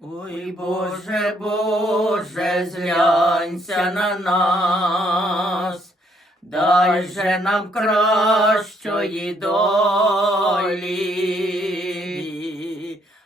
Ой, Боже, Боже, зглянься на нас, дай же нам кращої долі.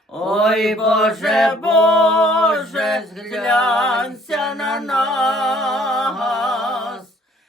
Ой, Боже, Боже, зглянься на нас,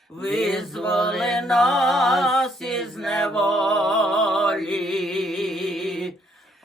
визволи нас із неволі.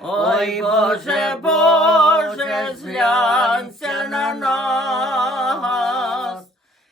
Ой, Боже, Боже, зглянься на нас,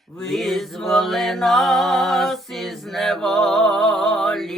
визволи нас із неволі.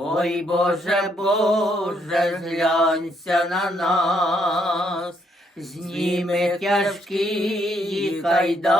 Ой, Боже, Боже, зглянься на нас, зніми тяжкі кайдани,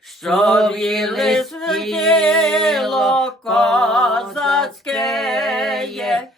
що віли тіло козацьке, є,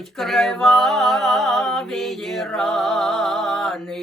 сіють криваві рани,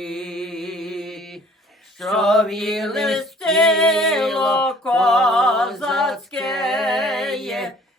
що віли тіло козацьке,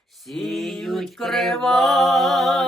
сіють криваві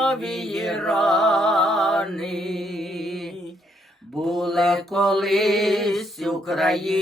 рани. Була колись Україна,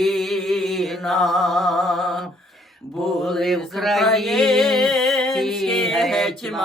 були українські гетьмани,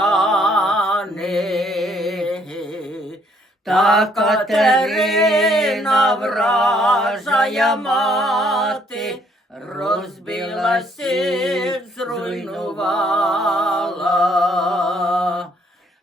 та Катерина вражая мати, розбила сіль, зруйнувала.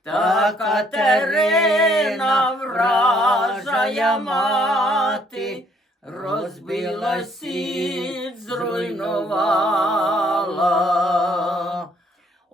Та Катерина вражая мати, розбила сіль, зруйнувала.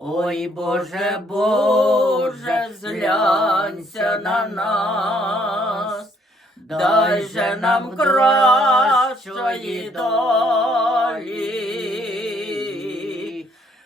Ой, Боже, Боже, зглянься на нас, дай же нам кращої долі.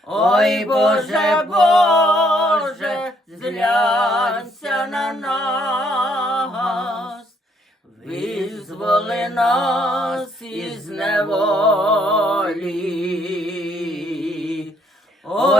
Ой, Боже, Боже, зглянься на нас, визволи нас із неволі.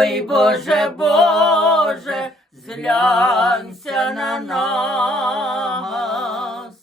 Ой, Боже, Боже, зглянься на нас,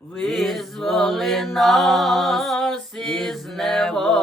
визволи нас із неволі.